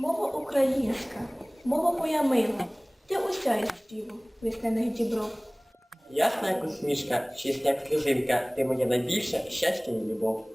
Мова українська, мова моя мила, ти уся із співу весняних дібров. Ясна як усмішка, чиста як сльозинка, ти моє найбільше щастя і любов.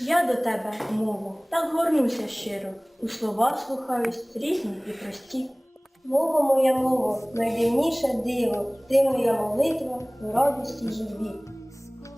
Я до тебе, мово, так горнуся щиро, у слова слухаюсь різні і прості. Мова моя мова, найдивніше диво, ти моя молитва в радості журбі.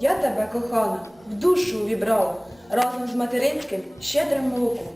Я тебе, кохана, в душу увібрала, разом з материнським щедрим молоком.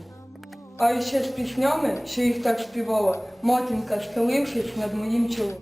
А іще з піснями, що їх так співала, матінка, схилившись над моїм чолом.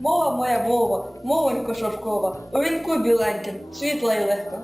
Мова моя мова, мовонько шовкова, у вінку біленьким, світла й легка.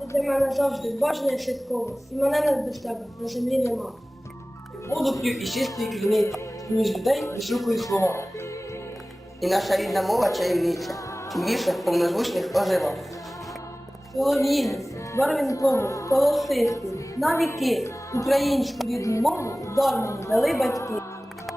Ти для мене завжди важна і святкова, і мене нас без тебе на землі нема. Воду п'ю і чистої криниці, між людей вишукую слова. І наша рідна мова чарівниця, у віршах повнозвучних ожива. Солов'їні, барвінкову, колосисту, навіки українську рідну мову дар мені дали батьки.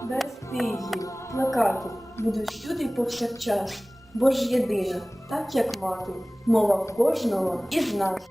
Берегти її, плакати, буду всюди повсякчас, бо ж єдина, так як мати, мова кожного із нас.